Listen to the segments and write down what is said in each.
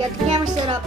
Got the camera set up.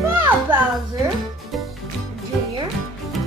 Well, Bowser Junior,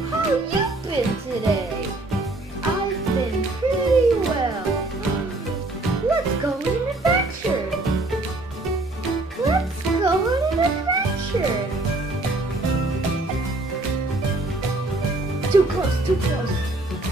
how you been today? I've been pretty well. Let's go on an adventure. Let's go on an adventure. Too close, too close.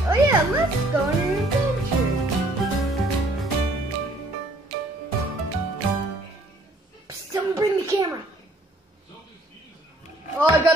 Oh yeah, let's go on an adventure.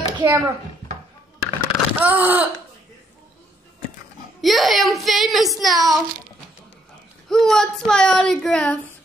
The camera. Uh, yay, I'm famous now. Who wants my autograph?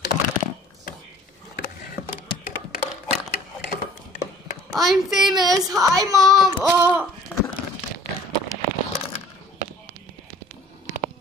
I'm famous. Hi, Mom. Oh.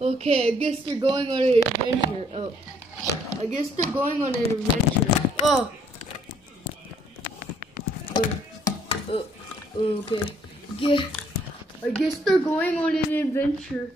Okay, I guess they're going on an adventure. Oh. I guess they're going on an adventure. Oh. Uh, okay. Yeah. I guess they're going on an adventure.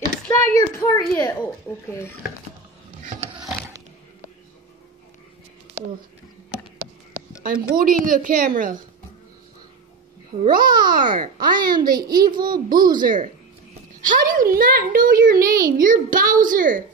It's not your part yet. Oh, okay. Oh. I'm holding the camera. Roar! I am the evil Boozer. How do you not know your name? You're Bowser.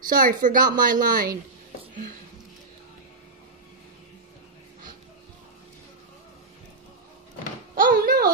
Sorry, forgot my line.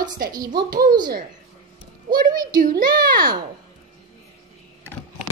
It's the evil Boozer. What do we do now?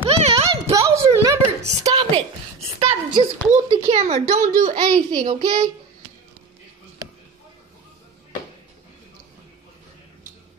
Hey, I'm Bowser number. Stop it! Stop! Just hold the camera. Don't do anything, okay?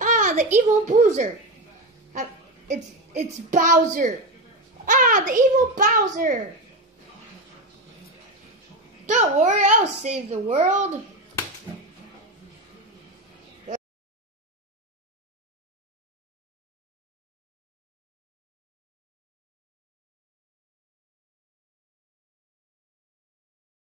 Ah, the evil Boozer. Uh, it's it's Bowser. Ah, the evil Bowser. Don't worry, I'll save the world.